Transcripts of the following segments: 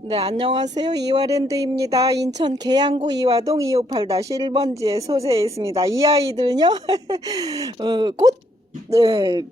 네, 안녕하세요. 이화랜드입니다. 인천 계양구 이화동 258-1번지에 소재해 있습니다. 이 아이들은요, 어, 꽃, 네,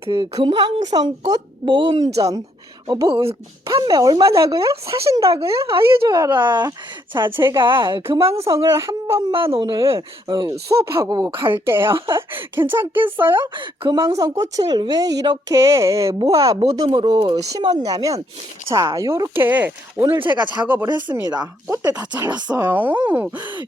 그, 금황성 꽃 모음전. 어, 뭐, 판매 얼마냐고요? 사신다고요? 아유, 좋아라. 자, 제가 금황성을 한 번만 오늘 어, 수업하고 갈게요. 괜찮겠어요? 금황성 꽃을 왜 이렇게 모아 모듬으로 심었냐면, 자, 요렇게 오늘 제가 작업을 했습니다. 꽃대 다 잘랐어요.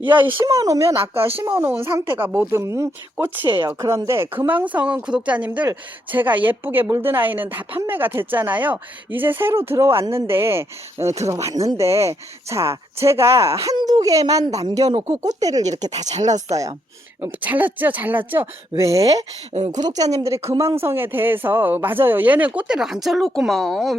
이 아이 심어 놓으면 아까 심어 놓은 상태가 모듬 꽃이에요. 그런데 금황성은 구독자님들 제가 예쁘게 물든 아이는 다 판 매가 됐잖아요. 이제 새로 들어왔는데, 어, 들어왔는데, 자, 제가 한두 개만 남겨놓고 꽃대를 이렇게 다 잘랐어요. 어, 잘랐죠? 잘랐죠? 왜? 어, 구독자님들이 금황성에 대해서, 맞아요. 얘네 꽃대를 안 잘랐구만.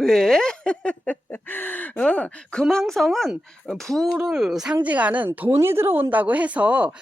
왜? 어, 금황성은 부를 상징하는 돈이 들어온다고 해서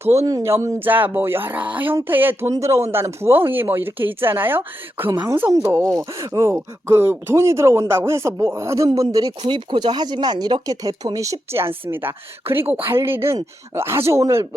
돈 염자 뭐 여러 형태의 돈 들어온다는 부엉이 뭐 이렇게 있잖아요. 금황성도 어, 그 돈이 들어온다고 해서 모든 분들이 구입고자 하지만 이렇게 대품이 쉽지 않습니다. 그리고 관리는 아주 오늘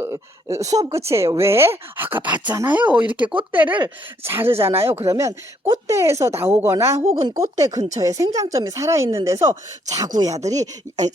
어, 수업 끝이에요. 왜? 아까 봤잖아요. 이렇게 꽃대를 자르잖아요. 그러면 꽃대에서 나오거나 혹은 꽃대 근처에 생장점이 살아 있는 데서 자구야들이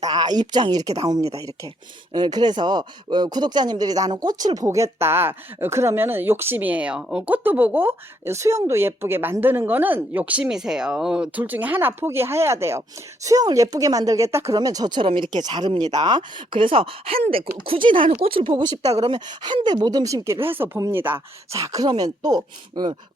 아, 입장이 이렇게 나옵니다. 이렇게. 어, 그래서 어, 구독자님들이 나는 꽃을 보겠다. 어, 그러면은 욕심이에요. 어, 꽃도 보고 수영도 예쁘게 만드는 거는 욕심이세요. 어, 둘 중에 하나 포기해야 돼요. 수영을 예쁘게 만들겠다 그러면 저처럼 이렇게 자릅니다. 그래서 한 대 굳이 나는 꽃을 보고 싶다 그러면 한 대 모듬 심기를 해서 봅니다. 자 그러면 또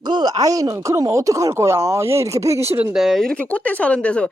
그 아이는 그러면 어떡할 거야? 얘 이렇게 배기 싫은데 이렇게 꽃대 자른 데서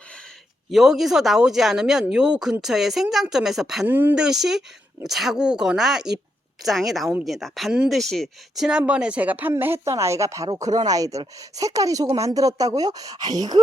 여기서 나오지 않으면 요 근처의 생장점에서 반드시 자구거나 잎 장에 나옵니다. 반드시 지난번에 제가 판매했던 아이가 바로 그런 아이들 색깔이 조금 안 들었다고요? 아이고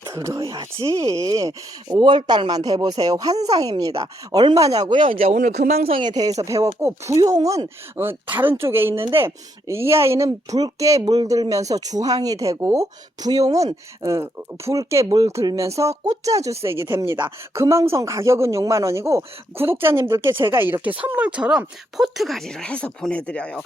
들어야지 5월달만 돼보세요 환상입니다 얼마냐고요? 이제 오늘 금황성에 대해서 배웠고 부용은 어, 다른 쪽에 있는데 이 아이는 붉게 물들면서 주황이 되고 부용은 어, 붉게 물들면서 꽃자주색이 됩니다 금황성 가격은 6만원이고 구독자님들께 제가 이렇게 선물처럼 포트가 가지를 해서 보내드려요.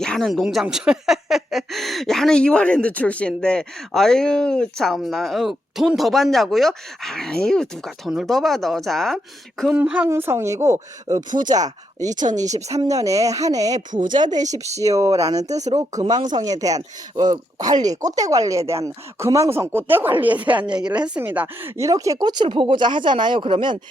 야는 농장 출, 야는 이화랜드 출신인데, 아유, 참나. 어, 돈더 받냐고요? 아유, 누가 돈을 더 받아. 자, 금황성이고, 어, 부자. 2023년에 한 해 부자 되십시오. 라는 뜻으로 금황성에 대한 어, 관리, 꽃대 관리에 대한, 금황성 꽃대 관리에 대한 얘기를 했습니다. 이렇게 꽃을 보고자 하잖아요. 그러면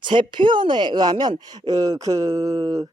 제 표현에 의하면, 어, 그,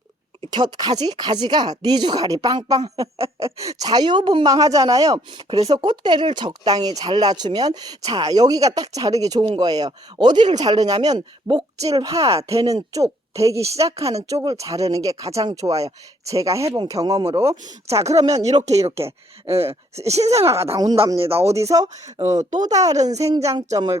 곁 가지 가지가 네 주가리 빵빵 자유분방 하잖아요 그래서 꽃대를 적당히 잘라주면 자 여기가 딱 자르기 좋은 거예요 어디를 자르냐면 목질화 되는 쪽 되기 시작하는 쪽을 자르는 게 가장 좋아요. 제가 해본 경험으로. 자, 그러면 이렇게, 이렇게, 어, 신생아가 나온답니다. 어디서? 어, 또 다른 생장점을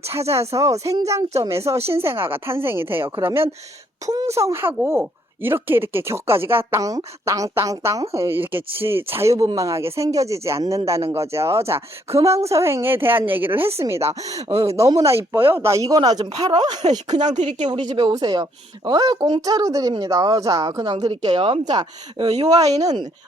찾아서 생장점에서 신생아가 탄생이 돼요. 그러면 풍성하고 이렇게 이렇게 격까지가 땅, 땅, 땅, 땅 이렇게 지, 자유분방하게 생겨지지 않는다는 거죠. 자, 금황서행에 대한 얘기를 했습니다. 어, 너무나 이뻐요. 나 이거나 좀 팔어? 그냥 드릴게요. 우리 집에 오세요. 어, 공짜로 드립니다. 자, 그냥 드릴게요. 자, 어, 이 아이는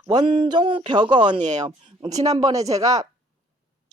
원종 벽어언이에요. 지난번에 제가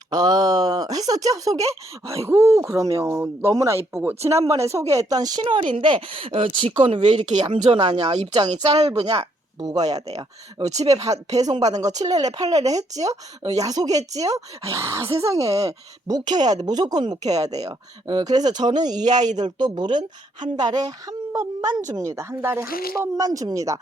어, 했었죠? 소개? 아이고, 그러면 너무나 이쁘고. 지난번에 소개했던 신월인데, 어, 지건은 왜 이렇게 얌전하냐? 입장이 짧으냐? 묵어야 돼요. 어, 집에 바, 배송받은 거 7렐레, 8렐레 했지요? 어, 야속했지요? 야, 세상에. 묵혀야 돼. 무조건 묵혀야 돼요. 어, 그래서 저는 이 아이들도 물은 한 달에 한 번만 줍니다. 한 달에 한 번만 줍니다.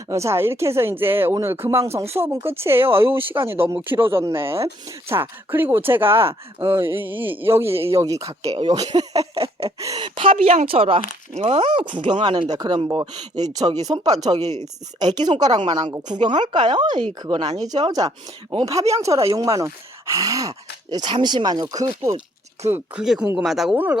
어, 자, 이렇게 해서 이제 오늘 금황성 수업은 끝이에요. 아유, 시간이 너무 길어졌네. 자, 그리고 제가, 어, 이, 여기, 여기 갈게요. 여기. 파비앙 철화. 어, 구경하는데, 그럼 뭐, 이, 저기 손바, 저기, 애기 손가락만 한 거 구경할까요? 이, 그건 아니죠. 자, 어, 파비앙 철화 6만원. 아, 잠시만요. 그 또, 그, 그게 궁금하다고. 오늘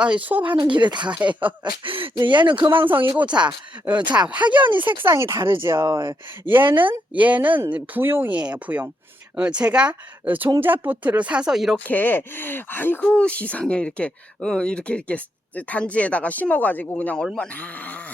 아, 수업하는 길에 다 해요. 얘는 금황성이고, 자, 어, 자, 확연히 색상이 다르죠. 얘는, 얘는 부용이에요, 부용. 어, 제가 어, 종자포트를 사서 이렇게, 아이고, 시상해, 이렇게, 어, 이렇게, 이렇게 단지에다가 심어가지고 그냥 얼마나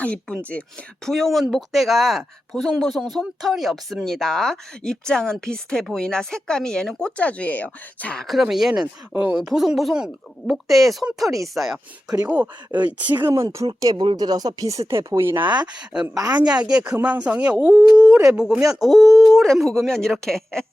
이쁜지. 부용은 목대가 보송보송 솜털이 없습니다. 입장은 비슷해 보이나 색감이 얘는 꽃자주예요. 자, 그러면 얘는 어, 보송보송 목대에 솜털이 있어요. 그리고 어, 지금은 붉게 물들어서 비슷해 보이나 어, 만약에 금황성이 오래 묵으면 오래 묵으면 이렇게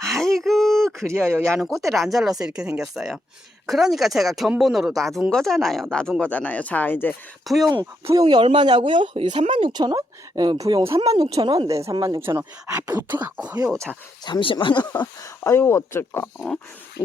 아이고 그려요. 야는 꽃대를 안 잘라서 이렇게 생겼어요. 그러니까 제가 견본으로 놔둔 거잖아요. 놔둔 거잖아요. 자 이제 부용 부용이 얼마냐고요? 36,000원? 예, 부용 36,000원. 네, 36,000원. 아 보트가 커요. 자 잠시만요. 아유 어쩔까? 어?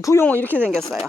부용은 이렇게 생겼어요.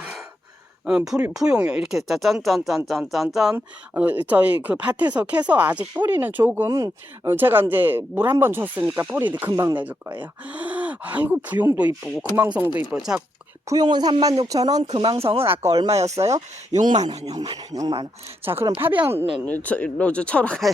어, 부, 부용요 이렇게 짠짠짠짠짠짠 어, 저희 그 밭에서 캐서 아직 뿌리는 조금 어, 제가 이제 물 한 번 줬으니까 뿌리 금방 내릴 거예요. 아이고 부용도 이쁘고 금황성도 이쁘고 자 부용은 36,000원 금황성은 아까 얼마였어요? 6만원 6만원 6만원 자 그럼 파비앙 저- 로즈 쳐러 가야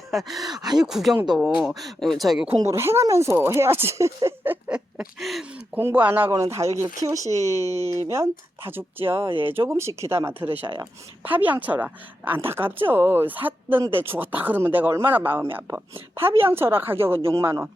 아이 구경도 어, 저기 공부를 해가면서 해야지 공부 안 하고는 다육이를 키우시면 다 죽죠. 예, 조금씩 귀담아 들으셔요. 파비앙철아 안타깝죠. 샀는데 죽었다 그러면 내가 얼마나 마음이 아파. 파비앙철아 가격은 6만 원.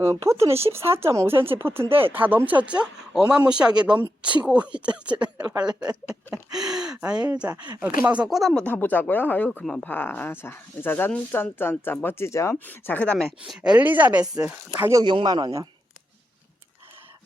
어, 포트는 14.5cm 포트인데 다 넘쳤죠? 어마무시하게 넘치고 있잖아요. 발레. 아유, 자, 어, 금방선 꽃 한번 다 보자고요. 아유, 그만 봐. 자, 짜잔, 짠, 짠, 짠, 멋지죠? 자, 그 다음에 엘리자베스 가격 6만 원이요.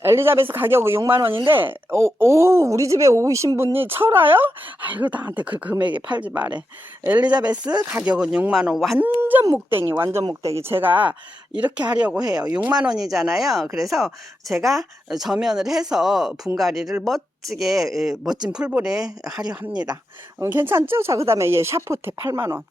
엘리자베스 가격은 6만 원인데 오, 오, 우리 집에 오신 분이 철아요? 아이고 나한테 그 금액에 팔지 말해. 엘리자베스 가격은 6만 원. 완전 목땡이 완전 목땡이. 제가 이렇게 하려고 해요. 6만 원이잖아요. 그래서 제가 저면을 해서 분갈이를 멋지게 예, 멋진 풀볼에 하려 합니다. 어, 괜찮죠? 자 그다음에 얘 샤포테 8만 원.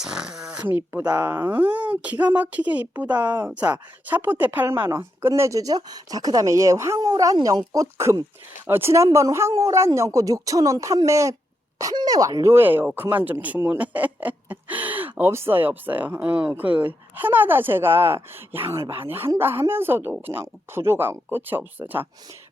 참 이쁘다. 응, 기가 막히게 이쁘다. 자, 샤포테 8만원. 끝내주죠? 자, 그 다음에 얘 황홀한 연꽃 금. 어, 지난번 황홀한 연꽃 6천원 판매, 판매 완료예요. 그만 좀 주문해. 없어요, 없어요. 어, 그, 해마다 제가 양을 많이 한다 하면서도 그냥 부조가 끝이 없어요. 자,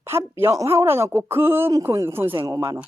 팝, 영, 황홀한 연꽃 금, 군, 군생 5만원.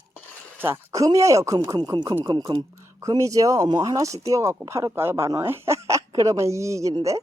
자, 금이에요. 금, 금, 금, 금, 금, 금. 금이죠. 어머, 하나씩 띄워갖고 팔을까요? 만 원에? 그러면 이익인데.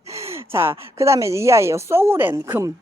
자, 그 다음에 이 아이요. 소울앤 금.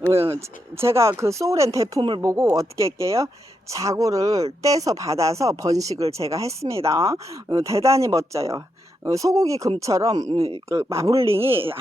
어, 제가 그 소울앤 대품을 보고 어떻게 할게요? 자구를 떼서 받아서 번식을 제가 했습니다. 어, 대단히 멋져요. 어, 소고기 금처럼 음, 그 마블링이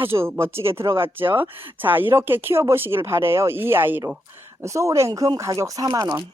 아주 멋지게 들어갔죠. 자, 이렇게 키워보시길 바래요. 이 아이로. 소울앤 금 가격 4만원.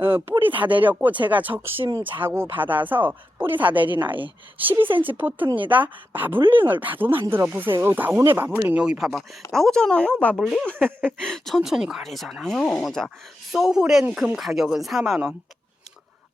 어, 뿌리 다 내렸고 제가 적심 자구 받아서 뿌리 다 내린 아이. 12cm 포트입니다. 마블링을 나도 만들어 보세요. 나오네 마블링 여기 봐봐. 나오잖아요 마블링? 천천히 가리잖아요 자. 소후렌 금 가격은 4만원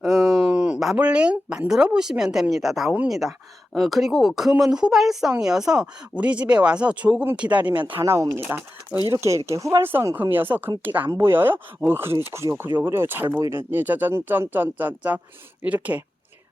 음, 마블링 만들어 보시면 됩니다. 나옵니다. 어, 그리고 금은 후발성이어서 우리 집에 와서 조금 기다리면 다 나옵니다. 어, 이렇게 이렇게 후발성 금이어서 금기가 안 보여요? 어, 그래, 그래요, 그래요, 그래요. 잘 보이는. 예, 짠짠짠짠짠. 이렇게.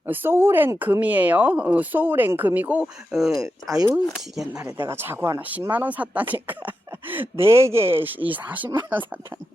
어, 소울앤 금이에요. 어, 소울앤 금이고, 어, 아유, 옛날에 내가 자구 하나 10만 원 샀다니까. 네 개에 이 40만 원 샀다니.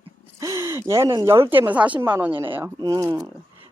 얘는 10개면 40만 원이네요. 음.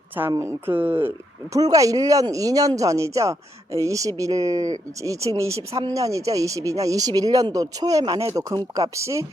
참, 그, 불과 1년, 2년 전이죠. 21, 이- 지금 23년이죠. 22년, 21년도 초에만 해도 금값이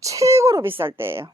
최고로 비쌀 때예요.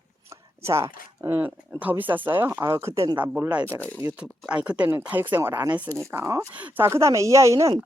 자, 어, 더 비쌌어요? 아, 그때는 나 몰라요. 내가 유튜브, 아니, 그때는 다육생활 안 했으니까. 어? 자, 그 다음에 이 아이는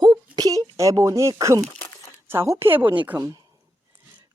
호피 에보니 금. 자, 호피 에보니 금.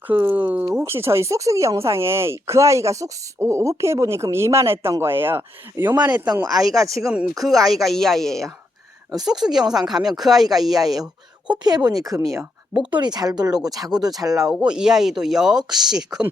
그 혹시 저희 쑥쑥이 영상에 그 아이가 쑥 호피해 보니 그럼 이만했던 거예요. 요만했던 아이가 지금 그 아이가 이 아이예요. 어, 쑥쑥이 영상 가면 그 아이가 이 아이예요. 호피해 보니 금이요. 목도리 잘 두르고 자구도 잘 나오고 이 아이도 역시 금.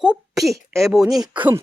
호피 에보니 금.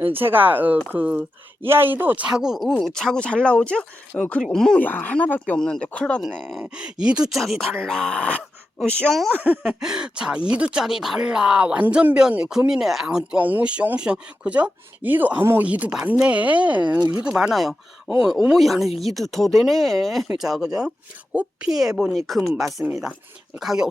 어, 제가 어, 그이 아이도 자구 어, 자구 잘 나오죠? 어, 그리고 어머 야 하나밖에 없는데 큰일 났네. 이두짜리 달라. 어, 숑. 자, 2두짜리 달라. 완전 변, 금이네. 아, 어머, 숑 숑. 그죠? 2두, 어머, 2두 많네. 2두 많아요. 어, 어머, 야, 2두 더 되네. 자, 그죠? 호피에 보니 금 맞습니다. 가격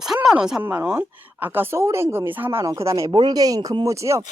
3만원, 3만원. 아까 소울앤 금이 4만원. 그 다음에 몰게인 금무지요.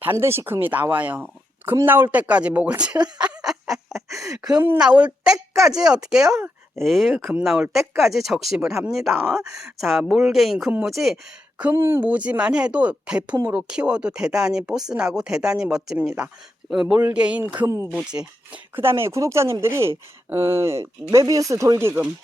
반드시 금이 나와요. 금 나올 때까지 치. 금 나올 때까지 어떻게 해요? 에이, 금 나올 때까지 적심을 합니다. 자, 몰개인 금무지. 금무지만 해도 대품으로 키워도 대단히 뽀스나고 대단히 멋집니다. 어, 몰개인 금무지. 그 다음에 구독자님들이, 어, 메비우스 돌기금.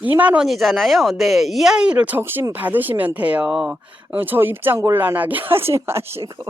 2만 원이잖아요. 네, 이 아이를 적심 받으시면 돼요. 어, 저 입장 곤란하게 하지 마시고.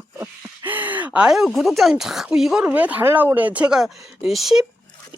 아유, 구독자님 자꾸 이거를 왜 달라고 그래. 제가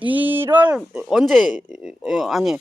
11월 언제 어, 아니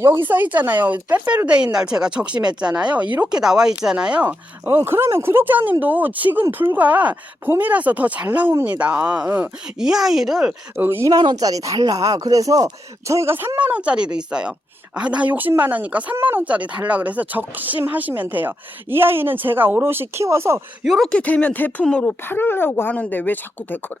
여기 써 있잖아요. 빼빼로 데이인 날 제가 적심했잖아요. 이렇게 나와 있잖아요. 어, 그러면 구독자님도 지금 불과 봄이라서 더 잘 나옵니다. 어, 이 아이를 어, 2만 원짜리 달라. 그래서 저희가 3만 원짜리도 있어요. 아, 나 욕심 많으니까 3만 원짜리 달라 그래서 적심하시면 돼요. 이 아이는 제가 오롯이 키워서 요렇게 되면 대품으로 팔으려고 하는데 왜 자꾸 데코를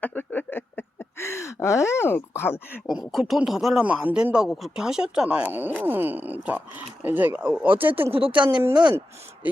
팔을 에이, 그돈 더 달라면 안 된다고 그렇게 하셨잖아요. 음, 자, 이제 어쨌든 구독자님은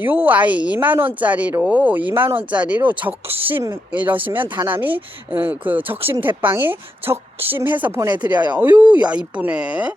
요 아이 2만 원짜리로 2만 원짜리로 적심 이러시면 다남이 어, 그 적심 대빵이 적심해서 보내드려요. 어유, 야 이쁘네.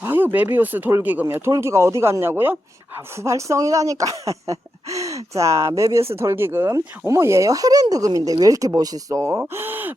아유 메비우스 돌기금이요. 돌기가 어디 갔냐고요? 아, 후발성이라니까. 자, 메비우스 돌기금. 어머, 얘요. 헤랜드금인데 왜 이렇게 멋있어?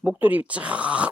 목도리 쫙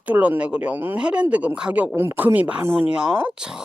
뚫렸네, 그래. 음, 헤랜드금 가격, 음, 금이 만 원이야? 참,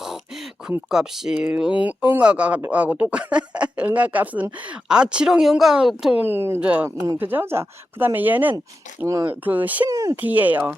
금값이, 응, 응아가하고 똑같, 응아값은, 아, 지렁이 응아, 좀, 저, 음, 그죠? 자, 그 다음에 얘는, 음, 그, 신디예요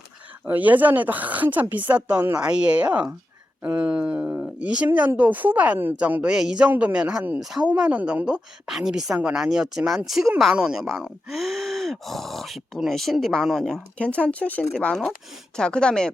어, 예전에도 한참 비쌌던 아이예요. 어, 20년도 후반 정도에 이 정도면 한 4, 5만 원 정도? 많이 비싼 건 아니었지만 지금 만 원이요, 만 원. 어, 이쁘네. 신디 만 원이요. 괜찮죠? 신디 만 원? 자, 그 다음에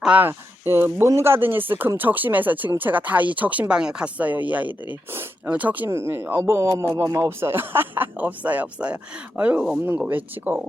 아, 어, 몬가드니스 금 적심해서 지금 제가 다 이 적심방에 갔어요, 이 아이들이. 어, 적심, 어머, 어머, 어머, 어머, 없어요. 없어요, 없어요. 아유, 없는 거 왜 찍어.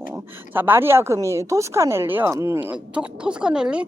자, 마리아 금이 토스카넬리요. 음, 토, 토스카넬리?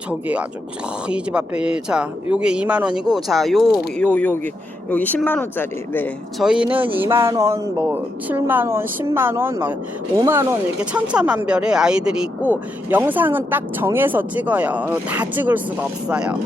저기 아주, 이 집 앞에, 자, 요게 2만 원이고, 자, 요, 요, 여기, 여기 10만 원짜리. 네. 저희는 2만 원, 뭐, 7만 원, 10만 원, 막, 5만 원, 이렇게 천차만별의 아이들이 있고, 영상은 딱 정해서 찍어요. 어, 다찍 을 수가 없어요.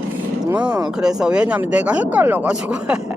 어, 그래서 왜냐면 내가 헷갈려가지고.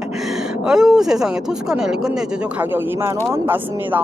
아유 세상에. 토스카넬리 끝내주죠. 가격 2만원. 맞습니다.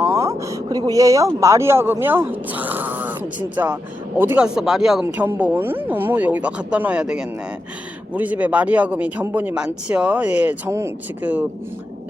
그리고 얘요 마리아금이요. 참 진짜. 어디 갔어? 마리아금 견본? 어머 여기다 갖다 놔야 되겠네. 우리 집에 마리아금이 견본이 많지요. 예정그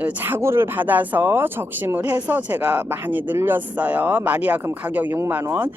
자구를 받아서 적심을 해서 제가 많이 늘렸어요. 마리아 금 가격 6만원.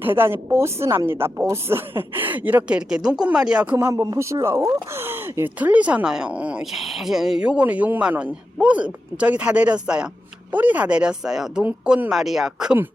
대단히 뽀스납니다. 뽀스. 이렇게 이렇게 눈꽃 마리아 금 한번 보실라고? 예, 틀리잖아요. 예, 예, 요거는 6만원. 뭐, 저기 다 내렸어요. 뿌리 다 내렸어요. 눈꽃 마리아 금.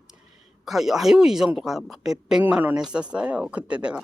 아유, 이 정도가 몇, 백만원 했었어요. 그때 내가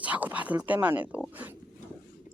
자구 받을 때만 해도.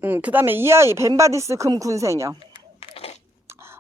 음, 그 다음에 이 아이 벤바디스 금 군생이요.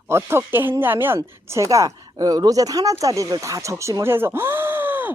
어떻게 했냐면 제가 어, 로zet 하나짜리를 다 적심을 해서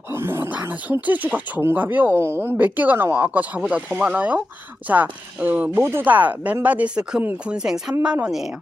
어머 나는 손재주가 좋은가벼. 몇 개가 나와? 아까 자보다 더 많아요? 자 어, 모두 다 맨바디스 금 군생 3만원이에요.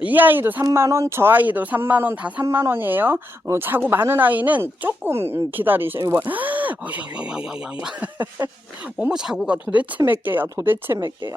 이 아이도 3만원 저 아이도 3만원 다 3만원이에요. 어, 자고 많은 아이는 조금 기다리셔요 뭐, 어머 자구가 도대체 몇 개야? 도대체 몇 개야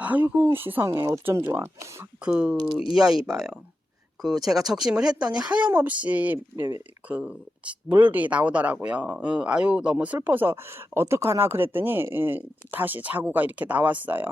아이고 시상해 어쩜 좋아. 그 이 아이 봐요. 그 제가 적심을 했더니 하염없이 그 물이 나오더라고요. 어, 아유 너무 슬퍼서 어떡하나 그랬더니 예, 다시 자구가 이렇게 나왔어요.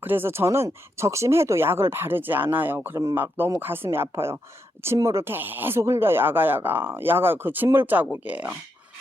그래서 저는 적심해도 약을 바르지 않아요. 그러면 막 너무 가슴이 아파요. 진물을 계속 흘려요 야가야가. 야가 그 진물 자국이에요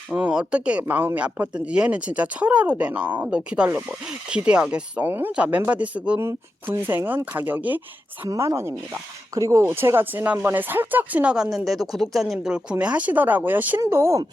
어, 어떻게 마음이 아팠든지 얘는 진짜 철화로 되나? 너 기다려봐. 기대하겠어. 자, 멤바디스금 군생은 가격이 3만원입니다. 그리고 제가 지난번에 살짝 지나갔는데도 구독자님들 구매하시더라고요. 신도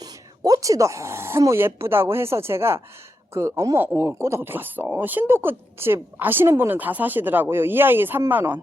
꽃이 너무 예쁘다고 해서 제가 그 어머 어, 꽃 어디 갔어 신도꽃이 아시는 분은 다 사시더라고요 이 아이 3만원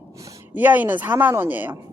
이 아이는 4만원이에요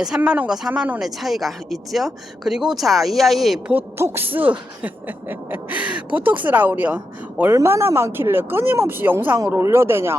3만원과 4만원의 차이가 있죠? 그리고 자 이 아이 보톡스. 보톡스 라울이요. 얼마나 많길래 끊임없이 영상을 올려대냐?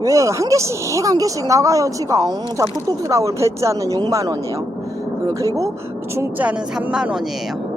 왜 한 개씩 한 개씩 나가요 지금? 자 보톡스 라울 배짜는 6만원이에요. 어, 그리고 중짜는 3만원이에요.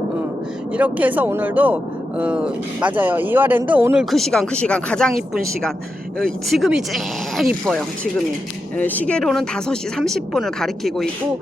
이렇게 해서 오늘도 어, 맞아요. 이화랜드 오늘 그 시간 그 시간 가장 이쁜 시간. 어, 지금이 제일 이뻐요. 지금이 어, 시계로는 5시 30분을 가리키고 있고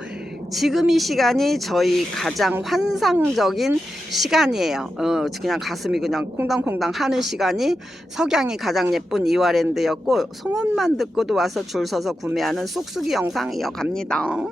지금 이 시간이 저희 가장 환상적인 시간이에요. 어, 그냥 가슴이 그냥 콩당콩당 하는 시간이 석양이 가장 예쁜 이화랜드였고 소문만 듣고도 와서 줄 서서 구매하는 쑥쑥이 영상 이어갑니다.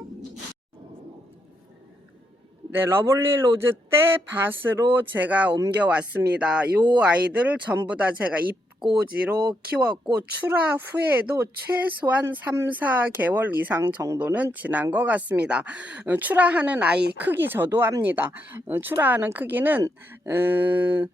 네, 러블리 로즈 때 밭으로 제가 옮겨왔습니다. 요 아이들 전부 다 제가 입꼬지로 키웠고 출하 후에도 최소한 3, 4개월 이상 정도는 지난 것 같습니다. 어, 출하하는 아이 크기 저도 압니다. 어, 출하하는 크기는 음,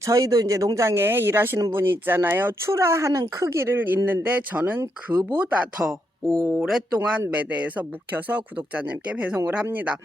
저희도 이제 농장에 일하시는 분이 있잖아요. 출하하는 크기를 있는데 저는 그보다 더 오랫동안 매대에서 묵혀서 구독자님께 배송을 합니다.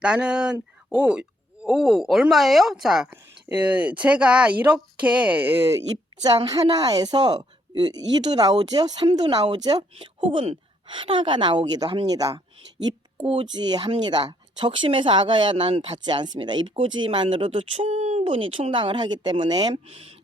나는 오, 오 얼마예요? 자, 에, 제가 이렇게 에, 입장 하나에서 2도 나오죠? 3도 나오죠? 혹은 하나가 나오기도 합니다. 입고지 합니다. 적심에서 아가야 난 받지 않습니다. 입고지만으로도 충분히 충당을 하기 때문에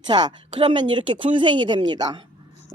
자 그러면 이렇게 군생이 됩니다.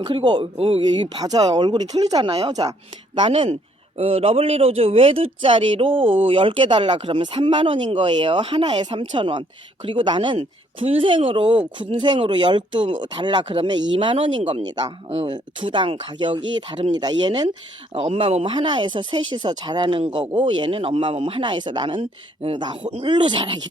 그리고 어, 이 맞아요 얼굴이 틀리잖아요. 자 나는 어, 러블리 로즈 외두짜리로 10개 달라 그러면 3만 원인 거예요. 하나에 3천 원. 그리고 나는 군생으로 군생으로 12 달라 그러면 2만 원인 겁니다. 어, 두당 가격이 다릅니다. 얘는 어, 엄마 몸 하나에서 셋이서 자라는 거고 얘는 엄마 몸 하나에서 나는 어, 나 홀로 자라기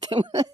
때문에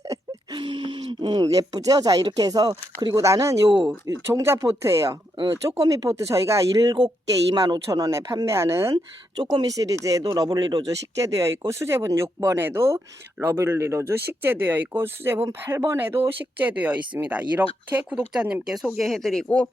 음, 예쁘죠? 자, 이렇게 해서, 그리고 나는 요, 종자 포트예요 어, 쪼꼬미 포트 저희가 7개 25,000원에 판매하는 쪼꼬미 시리즈에도 러블리 로즈 식재되어 있고, 수제분 6번에도 러블리 로즈 식재되어 있고, 수제분 8번에도 식재되어 있습니다. 이렇게 구독자님께 소개해드리고,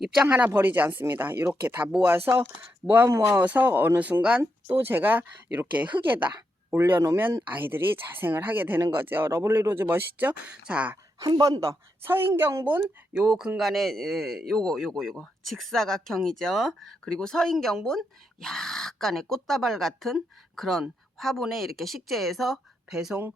입장 하나 버리지 않습니다. 이렇게 다 모아서, 모아 모아서 어느 순간 또 제가 이렇게 흙에다 올려놓으면 아이들이 자생을 하게 되는 거죠. 러블리 로즈 멋있죠? 자, 한 번 더. 서인경분, 요 근간에, 에, 요거, 요거, 요거. 직사각형이죠. 그리고 서인경분, 약간의 꽃다발 같은 그런 화분에 이렇게 식재해서 배송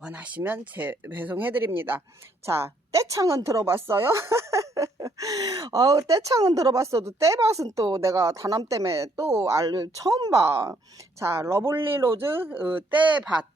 원하시면 제, 배송해드립니다. 자, 떼창은 들어봤어요? 어우, 떼창은 들어봤어도 떼밭은 또 내가 단암 때문에 또 알, 처음 봐. 자, 러블리 로즈 어, 떼밭.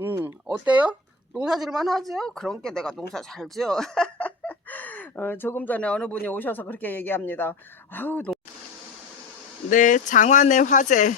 음, 어때요? 농사 질만 하죠? 그런 게 내가 농사 잘 지어. 어, 조금 전에 어느 분이 오셔서 그렇게 얘기합니다. 아우, 농... 네, 장안의 화제.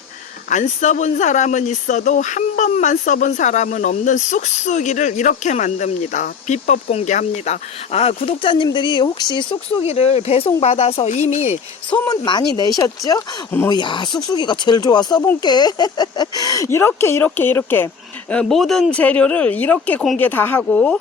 안 써본 사람은 있어도 한 번만 써본 사람은 없는 쑥쑥이를 이렇게 만듭니다. 비법 공개합니다. 아, 구독자님들이 혹시 쑥쑥이를 배송받아서 이미 소문 많이 내셨죠? 어머, 야, 쑥쑥이가 제일 좋아. 써본 게. 이렇게, 이렇게, 이렇게. 어, 모든 재료를 이렇게 공개 다 하고,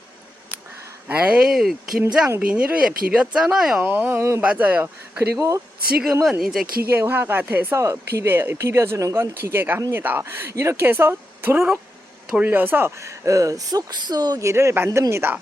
에이, 김장 비닐에 비볐잖아요. 어, 맞아요. 그리고 지금은 이제 기계화가 돼서 비벼, 비벼주는 건 기계가 합니다. 이렇게 해서 도로록 돌려서 어, 쑥쑥이를 만듭니다.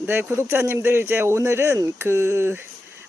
네, 구독자님들 이제 오늘은 그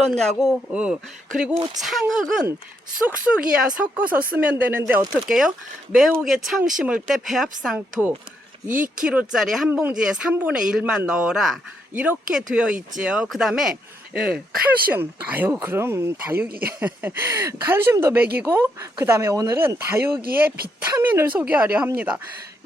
었냐고. 어. 그리고 창흑은 쑥쑥이야 섞어서 쓰면 되는데 어떻게요? 매우게 창 심을 때 배합상토 2kg짜리 한 봉지에 3분의 1만 넣어라. 이렇게 되어 있지요. 그 다음에 예, 칼슘. 아유 그럼 다육이 칼슘도 먹이고 그 다음에 오늘은 다육이의 비타민을 소개하려 합니다.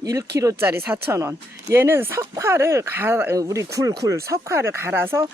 1kg짜리 4,000원. 얘는 석화를 가, 우리 굴, 굴, 석화를 갈아서,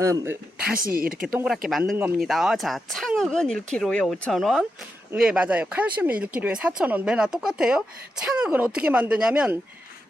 음, 다시 이렇게 동그랗게 만든 겁니다. 자, 창흑은 1kg에 5,000원. 예, 맞아요. 칼슘은 1kg에 4,000원. 매나 똑같아요. 창흑은 어떻게 만드냐면,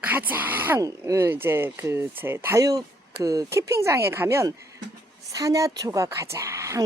가장, 어, 이제, 그, 제, 다육, 그, 키핑장에 가면, 사냐초가 가장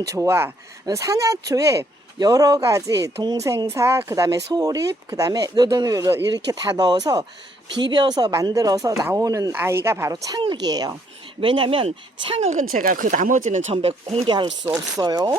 좋아. 어, 사냐초에 여러 가지 동생사 그 다음에 소립 그 다음에 이렇게 다 넣어서 비벼서 만들어서 나오는 아이가 바로 창흑이에요. 왜냐면 창흑은 제가 그 나머지는 전부 공개할 수 없어요.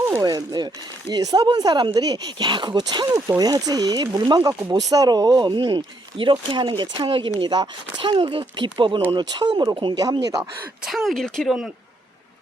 이 써본 사람들이 야 그거 창흑 넣어야지 물만 갖고 못 살아. 음, 이렇게 하는 게 창흑입니다. 창흑 비법은 오늘 처음으로 공개합니다. 창흑 1kg는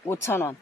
5,000원.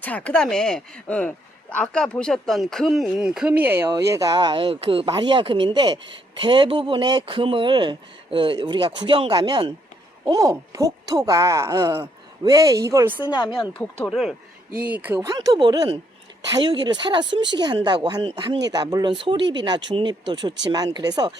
자, 그 다음에, 어, 아까 보셨던 금, 음, 금이에요. 얘가, 어, 그, 마리아 금인데, 대부분의 금을, 어, 우리가 구경 가면, 어머, 복토가, 어, 왜 이걸 쓰냐면, 복토를, 이 그 황토볼은 다육이를 살아 숨쉬게 한다고 한, 합니다. 물론 소립이나 중립도 좋지만, 그래서,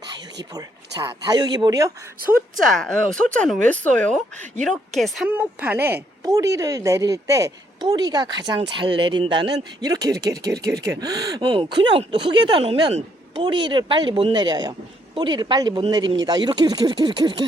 다육이볼. 자, 다육이볼이요? 소자, 어, 소자는 왜 써요? 이렇게 삽목판에 뿌리를 내릴 때 뿌리가 가장 잘 내린다는 이렇게 이렇게 이렇게 이렇게 이렇게 어, 그냥 흙에다 놓으면 뿌리를 빨리 못 내려요. 뿌리를 빨리 못 내립니다. 이렇게 이렇게 이렇게 이렇게 이렇게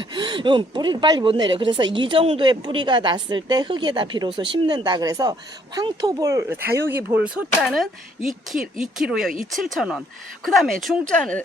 어, 뿌리를 빨리 못 내려. 그래서 이 정도의 뿌리가 났을 때 흙에다 비로소 심는다. 그래서 황토볼 다육이 볼 소자는 2키 2kg요. 2 7,000원. 그다음에 중자는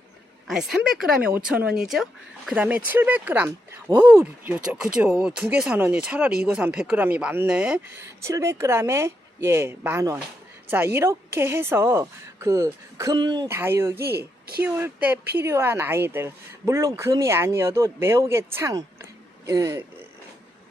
아니 300g에 5,000원이죠. 그 다음에 700g. 어우, 요- 그죠. 두 개 사느니 차라리 이거 사면 100g이 많네. 700g에 예, 만 원. 자, 이렇게 해서 그 금 다육이 키울 때 필요한 아이들. 물론 금이 아니어도 매혹의 창, 예,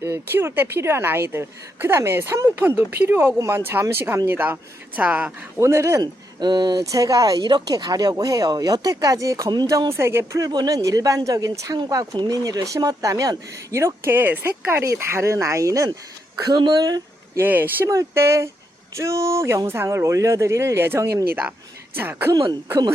어, 키울 때 필요한 아이들. 그 다음에 산모판도 필요하고만 잠시 갑니다. 자, 오늘은 어, 제가 이렇게 가려고 해요. 여태까지 검정색의 풀분은 일반적인 창과 국민이를 심었다면 이렇게 색깔이 다른 아이는 금을 예, 심을 때 쭉 영상을 올려드릴 예정입니다. 자, 금은, 금은.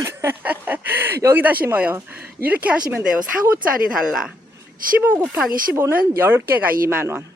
여기다 심어요. 이렇게 하시면 돼요. 4호짜리 달라. 15 곱하기 15는 10개가 2만원.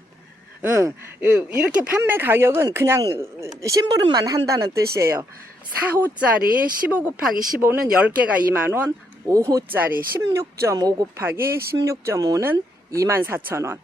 응, 이렇게 판매 가격은 그냥 심부름만 한다는 뜻이에요. 4호짜리 15 곱하기 15는 10개가 2만원, 5호짜리 16.5 곱하기 16.5는 24,000원.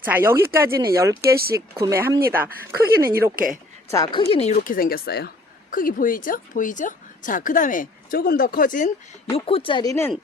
자, 여기까지는 10개씩 구매합니다. 크기는 이렇게. 자, 크기는 이렇게 생겼어요. 크기 보이죠? 보이죠? 자, 그 다음에 조금 더 커진 6호짜리는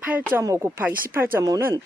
18.5 곱하기 18.5는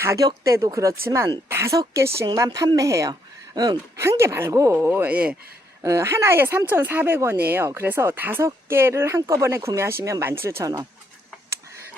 가격대도 그렇지만 다섯 개씩만 판매해요. 응, 한개 말고, 예. 어, 하나에 3,400원이에요. 그래서 다섯 개를 한꺼번에 구매하시면 17,000원.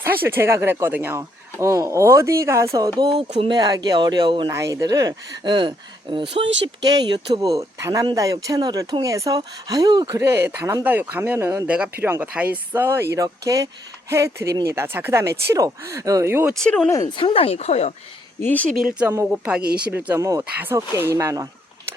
사실 제가 그랬거든요. 어, 디 가서도 구매하기 어려운 아이들을 어, 어, 손쉽게 유튜브 다남다육 채널을 통해서 아유 그래 다남다육 가면은 내가 필요한 거 다 있어 이렇게 해 드립니다. 자 그 다음에 7호 어, 요 7호는 상당히 커요. 21.5 곱하기 21.5 다섯 개 2만 원.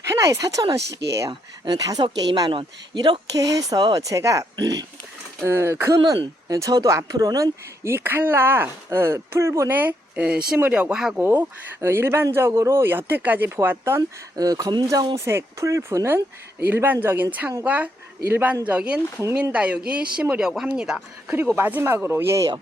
하나에 4,000원씩이에요. 다섯 개 2만 원. 이렇게 해서 제가 어, 금은 저도 앞으로는 이 칼라 어, 풀분에 에, 심으려고 하고 어, 일반적으로 여태까지 보았던 어, 검정색 풀분은 일반적인 창과 일반적인 국민다육이 심으려고 합니다. 그리고 마지막으로 얘요.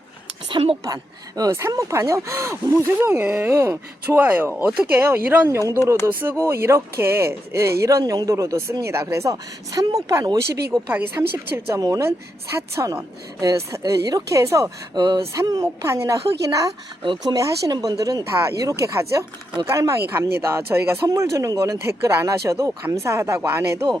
삽목판. 어, 삽목판이요? 어머 세상에. 좋아요. 어떻게 해요? 이런 용도로도 쓰고, 이렇게, 예, 이런 용도로도 씁니다. 그래서 삽목판 52 곱하기 37.5는 4,000원. 예, 사- 예, 이렇게 해서, 어, 삽목판이나 흙이나 어, 구매하시는 분들은 다 이렇게 가죠? 어, 깔망이 갑니다. 저희가 선물 주는 거는 댓글 안 하셔도 감사하다고 안 해도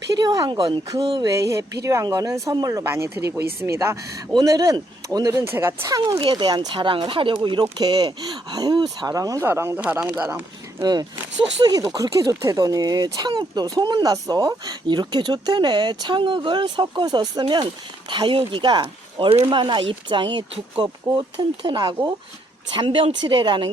필요한 건, 그 외에 필요한 거는 선물로 많이 드리고 있습니다. 오늘은, 오늘은 제가 창흑에 대한 자랑을 하려고 이렇게, 아유, 자랑, 자랑, 자랑, 자랑. 예, 쑥쑥이도 그렇게 좋대더니 창흑도 소문났어. 이렇게 좋대네. 창흑을 섞어서 쓰면 다육이가 얼마나 입장이 두껍고 튼튼하고 잔병치레라는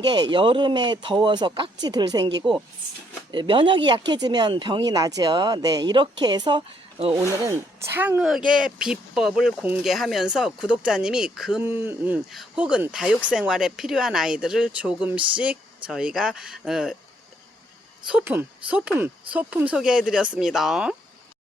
게 여름에 더워서 깍지 덜 생기고 면역이 약해지면 병이 나죠. 네, 이렇게 해서 어, 오늘은 창흑의 비법을 공개하면서 구독자님이 금 음, 혹은 다육 생활에 필요한 아이들을 조금씩 저희가 어, 소품, 소품, 소품 소개해 드렸습니다.